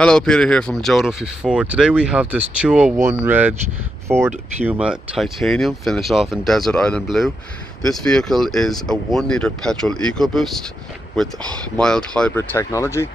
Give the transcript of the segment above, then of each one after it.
Hello, Peter here from Joe Duffy Ford. Today we have this 201 Reg Ford Puma Titanium finished off in Desert Island Blue. This vehicle is a 1 litre petrol EcoBoost with mild hybrid technology,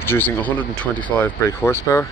producing 125 brake horsepower.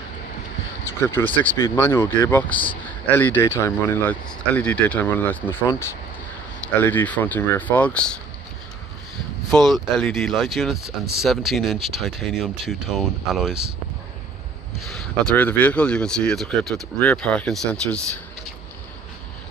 It's equipped with a 6-speed manual gearbox, LED daytime running lights, LED daytime running lights in the front, LED front and rear fogs, full LED light units and 17 inch titanium two-tone alloys. At the rear of the vehicle you can see it's equipped with rear parking sensors,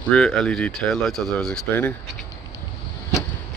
rear LED tail lights as I was explaining,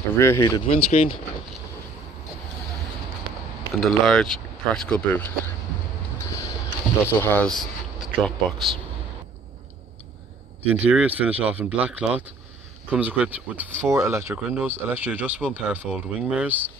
a rear heated windscreen and a large practical boot. It also has the drop box. The interior is finished off in black cloth Comes equipped with four electric windows, electric adjustable and power fold wing mirrors,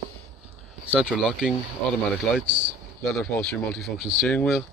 central locking, automatic lights, leather upholstery multifunction steering wheel,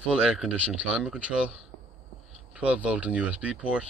full air conditioned climate control, 12 volt and USB port,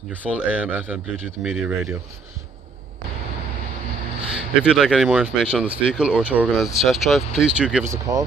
and your full AM, FM, Bluetooth media radio. If you'd like any more information on this vehicle or to organise a test drive, please do give us a call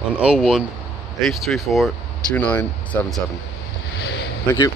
on 01 834 2977. Thank you.